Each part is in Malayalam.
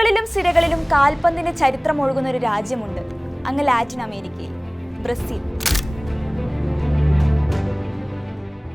തെരുവുകളിലും സിരകളിലും കാൽപന്തിന്റെ ചരിത്രം ഒഴുകുന്ന ഒരു രാജ്യമുണ്ട്. അങ്ങ് ലാറ്റിൻ അമേരിക്കയിൽ. ബ്രസീൽ.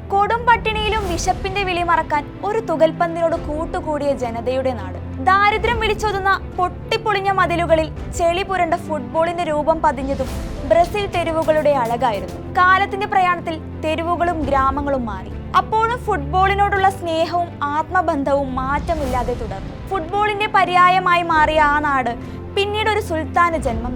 കൊടും പട്ടിണിയിലും വിശപ്പിന്റെ വിളി മറക്കാൻ ഒരു തുകൽപന്തിനോട് കൂട്ടുകൂടിയ ജനതയുടെ നാട്. ദാരിദ്ര്യം വിളിച്ചൊതുന്ന പൊട്ടിപ്പൊളിഞ്ഞ മതിലുകളിൽ ചെളി പുരണ്ട ഫുട്ബോളിന്റെ രൂപം പതിഞ്ഞതും ബ്രസീൽ തെരുവുകളുടെ അഴകായിരുന്നു. കാലത്തിന്റെ പ്രയാണത്തിൽ തെരുവുകളും ഗ്രാമങ്ങളും മാറി. അപ്പോഴും ഫുട്ബോളിനോടുള്ള സ്നേഹവും ആത്മബന്ധവും മാറ്റമില്ലാതെ തുടർന്നു. ഫുട്ബോളിന്റെ പര്യായമായി മാറിയ ആ നാട് പിന്നീട് ഒരു സുൽത്താന് ജന്മം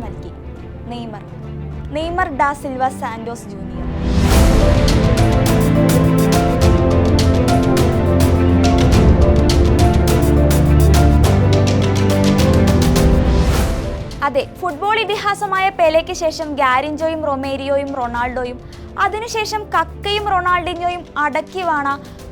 നൽകി. Neymar. Neymar da Silva Santos junior. അതെ ഫുട്ബോൾ ഇതിഹാസമായ പെലെയ്ക്ക് ശേഷം ഗാരിഞ്ചോയും റൊമേരിയോയും റൊണാൾഡോയും അതിനുശേഷം കക്കയും റൊണാൾഡിനോയും അടക്കി വാണ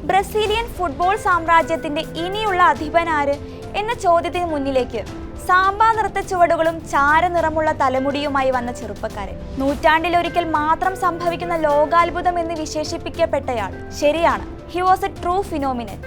ബ്രസീലിയൻ ഫുട്ബോൾ സാമ്രാജ്യത്തിന്റെ ഇനിയുള്ള അധിപനാര് എന്ന ചോദ്യത്തിന് മുന്നിലേക്ക് സാമ്പാ നൃത്ത ചുവടുകളും ചാരനിറമുള്ള തലമുടിയുമായി വന്ന ചെറുപ്പക്കാരൻ. നൂറ്റാണ്ടിലൊരിക്കൽ മാത്രം സംഭവിക്കുന്ന ലോകാത്ഭുതം എന്ന് വിശേഷിപ്പിക്കപ്പെട്ടയാൾ. ശരിയാണ് he was a true phenomenon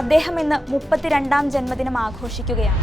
അദ്ദേഹം ഇന്ന് മുപ്പത്തിരണ്ടാം ജന്മദിനം ആഘോഷിക്കുകയാണ്.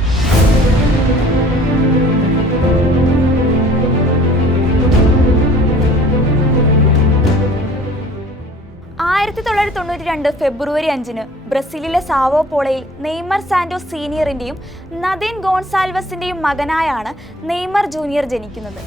തൊണ്ണൂറ്റി രണ്ട് ഫെബ്രുവരി അഞ്ചിന് ബ്രസീലിലെ സാവോ പോളയിൽ നെയ്മർ സാന്റോസ് സീനിയറിന്റെയും നദീൻ ഗോൺസാൽവസിന്റെയും മകനായാണ് നെയ്മർ ജൂനിയർ ജനിക്കുന്നത്.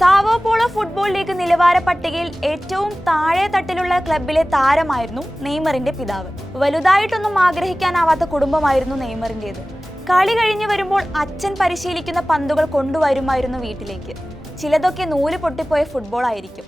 സാവോ പോളോ ഫുട്ബോൾ ലീഗ് നിലവാര പട്ടികയിൽ ഏറ്റവും താഴെ തട്ടിലുള്ള ക്ലബിലെ താരമായിരുന്നു നെയ്മറിന്റെ പിതാവ്. വലുതായിട്ടൊന്നും ആഗ്രഹിക്കാനാവാത്ത കുടുംബമായിരുന്നു നെയ്മറിന്റേത്. കളി കഴിഞ്ഞു വരുമ്പോൾ അച്ഛൻ പരിശീലിക്കുന്ന പന്തുകൾ കൊണ്ടുവരുമായിരുന്നു വീട്ടിലേക്ക്. ചിലതൊക്കെ നൂൽ പൊട്ടിപ്പോയ ഫുട്ബോൾ ആയിരിക്കും.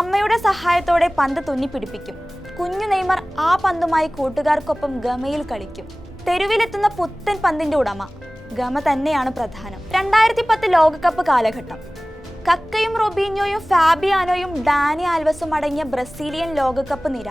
അമ്മയുടെ സഹായത്തോടെ പന്ത് തുന്നിപ്പിടിപ്പിക്കും. കുഞ്ഞു നെയ്മർ ആ പന്തുമായി കൂട്ടുകാർക്കൊപ്പം ഗമയിൽ കളിക്കും. തെരുവിലെത്തുന്ന പുത്തൻ പന്തിന്റെ ഉടമ. ഗമ തന്നെയാണ് പ്രധാനം. രണ്ടായിരത്തി പത്ത് ലോകകപ്പ് കാലഘട്ടം. കക്കയും റൊബീഞ്ഞോയും ഫാബിയാനോയും ഡാനി ആൽവസും അടങ്ങിയ ബ്രസീലിയൻ ലോകകപ്പ് നിര.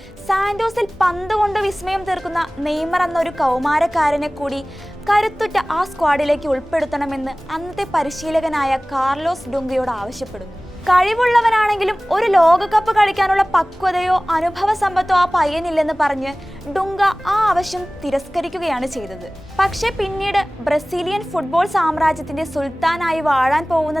സാന്റോസിൽ പന്ത് കൊണ്ട് വിസ്മയം തീർക്കുന്ന നെയ്മർ എന്നൊരു കൗമാരക്കാരനെ കൂടി കരുത്തുറ്റ ആ സ്ക്വാഡിലേക്ക് ഉൾപ്പെടുത്തണമെന്ന് അന്നത്തെ പരിശീലകനായ കാർലോസ് ഡുങ്കയോട് ആവശ്യപ്പെടുന്നു. കഴിവുള്ളവനാണെങ്കിലും ഒരു ലോകകപ്പ് കളിക്കാനുള്ള പക്വതയോ അനുഭവ സമ്പത്തോ ആ പയ്യനില്ലെന്ന് പറഞ്ഞ് ഡുങ്ക ആ ആവശ്യം തിരസ്കരിക്കുകയാണ് ചെയ്തത്. പക്ഷേ പിന്നീട് ബ്രസീലിയൻ ഫുട്ബോൾ സാമ്രാജ്യത്തിന്റെ സുൽത്താനായി വാഴാൻ പോകുന്ന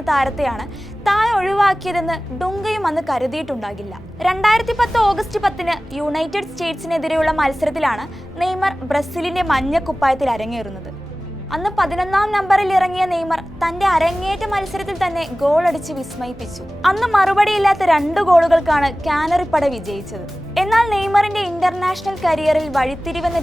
താരത്തെയാണ് താൻ ഒഴിവാക്കിയതെന്ന് ഡുങ്കയും അന്ന് കരുതിയിട്ടുണ്ടാകില്ല. രണ്ടായിരത്തി പത്ത് ഓഗസ്റ്റ് പത്തിന് യുണൈറ്റഡ് സ്റ്റേറ്റ്സിനെതിരെയുള്ള മത്സരത്തിലാണ് നെയ്മർ ബ്രസീലിന്റെ മഞ്ഞ കുപ്പായത്തിൽ അരങ്ങേറുന്നത്. അന്ന് പതിനൊന്നാം നമ്പറിൽ ഇറങ്ങിയ നെയ്മർ തന്റെ അരങ്ങേറ്റ മത്സരത്തിൽ തന്നെ ഗോൾ അടിച്ച് വിസ്മയിപ്പിച്ചു. അന്ന് മറുപടിയില്ലാത്ത രണ്ട് ഗോളുകൾക്കാണ് കാനറിപ്പട വിജയിച്ചത്. എന്നാൽ നെയ്മറിന്റെ ഇന്റർനാഷണൽ കരിയറിൽ വഴിത്തിരിവെന്ന്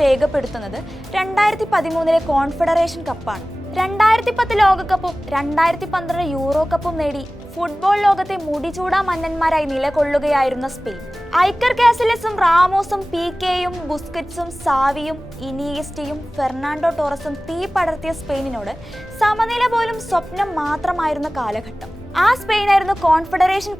രേഖപ്പെടുത്തുന്നത് രണ്ടായിരത്തി പതിമൂന്നിലെ കോൺഫെഡറേഷൻ കപ്പാണ്. രണ്ടായിരത്തി പത്ത് ലോകകപ്പും രണ്ടായിരത്തി പന്ത്രണ്ട് യൂറോ കപ്പും നേടി ഫുട്ബോൾ ലോകത്തെ മുടിചൂടാ മന്നന്മാരായി നിലകൊള്ളുകയായിരുന്ന സ്പെയിൻ. ഐക്കർ കാസിലസും റാമോസും പി കെയും ബുസ്കറ്റ്സും സാവിയും ഇനിയസ്റ്റയും ഫെർണാണ്ടോ ടോറസും തീ പടർത്തിയ സ്പെയിനിനോട് സമനില പോലും സ്വപ്നം മാത്രമായിരുന്ന കാലഘട്ടം. ആ സ്പെയിനായിരുന്നു കോൺഫെഡറേഷൻ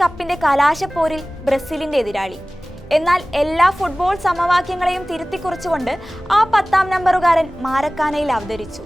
കപ്പിന്റെ കലാശപ്പോരിൽ ബ്രസീലിന്റെ എതിരാളി. എന്നാൽ എല്ലാ ഫുട്ബോൾ സമവാക്യങ്ങളെയും തിരുത്തിക്കുറിച്ചുകൊണ്ട് ആ പത്താം നമ്പറുകാരൻ മാരക്കാനയിൽ അവതരിച്ചു.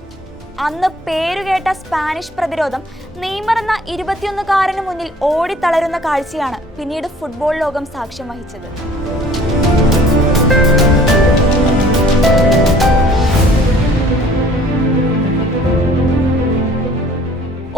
അന്ന് പേരുകേട്ട സ്പാനിഷ് പ്രതിരോധം നെയ്മർ എന്ന ഇരുപത്തിയൊന്നുകാരന് മുന്നിൽ ഓടിത്തളരുന്ന കാഴ്ചയാണ് പിന്നീട് ഫുട്ബോൾ ലോകം സാക്ഷ്യം വഹിച്ചത്.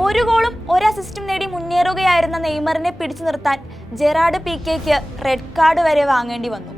ഒരു ഗോളും ഒരു അസിസ്റ്റും നേടി മുന്നേറുകയായിരുന്ന നെയ്മറിനെ പിടിച്ചു നിർത്താൻ ജെറാഡ് പി കെക്ക് റെഡ് കാർഡ് വരെ വാങ്ങേണ്ടി വന്നു.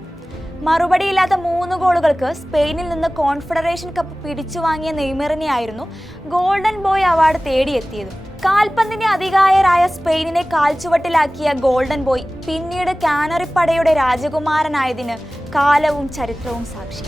മറുപടിയില്ലാത്ത മൂന്ന് ഗോളുകൾക്ക് സ്പെയിനിൽ നിന്ന് കോൺഫെഡറേഷൻ കപ്പ് പിടിച്ചു വാങ്ങിയ നെയ്മറിനെയായിരുന്നു ഗോൾഡൻ ബോയ് അവാർഡ് തേടിയെത്തിയത്. കാൽപന്തിന്റെ അധികായരായ സ്പെയിനിനെ കാൽച്ചുവട്ടിലാക്കിയ ഗോൾഡൻ ബോയ് പിന്നീട് കാനറിപ്പടയുടെ രാജകുമാരനായതിന് കാലവും ചരിത്രവും സാക്ഷി.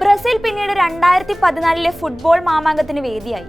ബ്രസീൽ പിന്നീട് രണ്ടായിരത്തി പതിനാലിലെ ഫുട്ബോൾ മാമാങ്കത്തിന് വേദിയായി.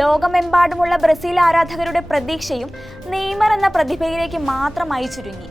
ലോകമെമ്പാടുമുള്ള ബ്രസീൽ ആരാധകരുടെ പ്രതീക്ഷയും നെയ്മർ എന്ന പ്രതിഭയിലേക്ക് മാത്രമായി ചുരുങ്ങി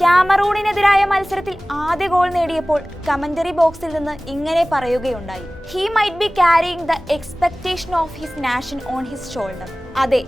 ക്യാമറൂണിനെതിരായ മത്സരത്തിൽ ആദ്യ ഗോൾ നേടിയപ്പോൾ കമന്ററി ബോക്സിൽ നിന്ന് ഇങ്ങനെ പറയുകയുണ്ടായി. He might be carrying the expectation of his nation on his shoulder അതെ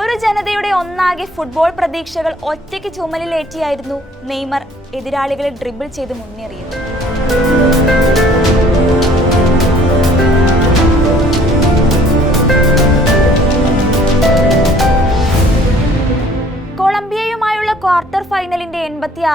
ഒരു ജനതയുടെ ഒന്നാകെ ഫുട്ബോൾ പ്രതീക്ഷകൾ ഒറ്റയ്ക്ക് ചുമലിലേറ്റിയായിരുന്നു നെയ്മർ എതിരാളികളെ ഡ്രിബിൾ ചെയ്ത് മുന്നേറിയത്.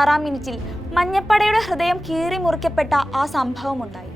ആറാം മിനിറ്റിൽ മഞ്ഞപ്പടയുടെ ഹൃദയം കീറി മുറിക്കപ്പെട്ട ആ സംഭവമുണ്ടായി.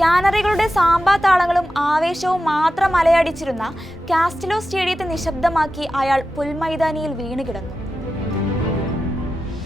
കാനറികളുടെ സാമ്പാ താളങ്ങളും ആവേശവും മാത്രം അലയടിച്ചിരുന്ന കാസ്റ്റിലോ സ്റ്റേഡിയത്തെ നിശബ്ദമാക്കി അയാൾ പുൽമൈതാനിയിൽ വീണുകിടന്നു.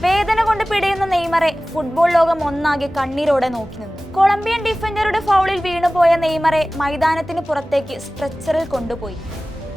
വേദന കൊണ്ട് പിടയുന്ന നെയ്മറെ ഫുട്ബോൾ ലോകം ഒന്നാകെ കണ്ണീരോടെ നോക്കി നിന്നു. കൊളംബിയൻ ഡിഫൻഡറുടെ ഫൗളിൽ വീണുപോയ നെയ്മറെ മൈതാനത്തിന് പുറത്തേക്ക് സ്ട്രെച്ചറിൽ കൊണ്ടുപോയി.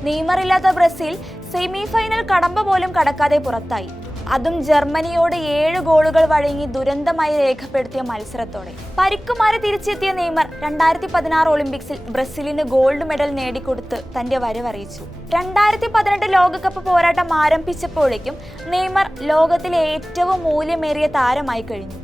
നെയ്മറില്ലാത്ത ബ്രസീൽ സെമിഫൈനൽ കടമ്പ പോലും കടക്കാതെ പുറത്തായി. അതും ജർമ്മനിയോട് ഏഴ് ഗോളുകൾ വഴങ്ങി ദുരന്തമായി രേഖപ്പെടുത്തിയ മത്സരത്തോടെ. പരിക്കുമാരെ തിരിച്ചെത്തിയ നെയ്മർ രണ്ടായിരത്തി പതിനാറ് ഒളിമ്പിക്സിൽ ബ്രസീലിന് ഗോൾഡ് മെഡൽ നേടിക്കൊടുത്ത് തന്റെ വരവറിയിച്ചു. രണ്ടായിരത്തി പതിനെട്ട് ലോകകപ്പ് പോരാട്ടം ആരംഭിച്ചപ്പോഴേക്കും നെയ്മർ ലോകത്തിലെ ഏറ്റവും മൂല്യമേറിയ താരമായി കഴിഞ്ഞു.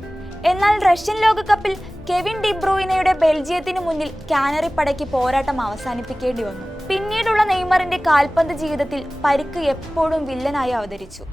എന്നാൽ റഷ്യൻ ലോകകപ്പിൽ കെവിൻ ഡിബ്രൂയിനയുടെ ബെൽജിയത്തിന് മുന്നിൽ കാനറി പടയ്ക്ക് പോരാട്ടം അവസാനിപ്പിക്കേണ്ടി വന്നു. പിന്നീടുള്ള നെയ്മറിന്റെ കാൽപന്ത് ജീവിതത്തിൽ പരിക്ക് എപ്പോഴും വില്ലനായി അവതരിച്ചു.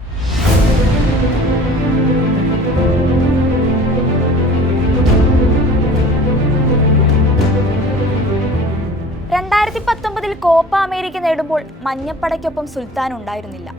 രണ്ടായിരത്തി പത്തൊമ്പതിൽ കോപ്പ അമേരിക്ക നേടുമ്പോൾ മഞ്ഞപ്പടയ്ക്കൊപ്പം സുൽത്താൻ ഉണ്ടായിരുന്നില്ല.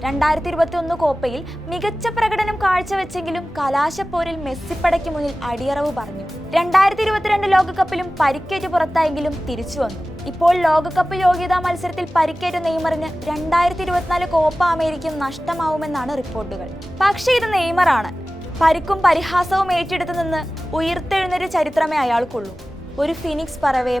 രണ്ടായിരത്തി ഇരുപത്തി ഒന്ന് കോപ്പയിൽ മികച്ച പ്രകടനം കാഴ്ചവെച്ചെങ്കിലും കലാശപ്പോരിൽ മെസ്സിപ്പടയ്ക്ക് മുന്നിൽ അടിയറവ് പറഞ്ഞു. രണ്ടായിരത്തി ഇരുപത്തിരണ്ട് ലോകകപ്പിലും പരിക്കേറ്റ് പുറത്തായെങ്കിലും തിരിച്ചു വന്നു. ഇപ്പോൾ ലോകകപ്പ് യോഗ്യതാ മത്സരത്തിൽ പരിക്കേറ്റ നെയ്മറിന് രണ്ടായിരത്തി ഇരുപത്തിനാല് കോപ്പ അമേരിക്ക നഷ്ടമാവുമെന്നാണ് റിപ്പോർട്ടുകൾ. പക്ഷേ ഇത് നെയ്മറാണ്. പരിക്കും പരിഹാസവും ഏറ്റെടുത്തു നിന്ന് ഉയർത്തെഴുന്നൊരു ചരിത്രമേ അയാൾക്കുള്ളൂ. ഒരു ഫിനിക്സ് പറവയെ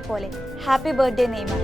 പോലെ. Happy birthday Neymar.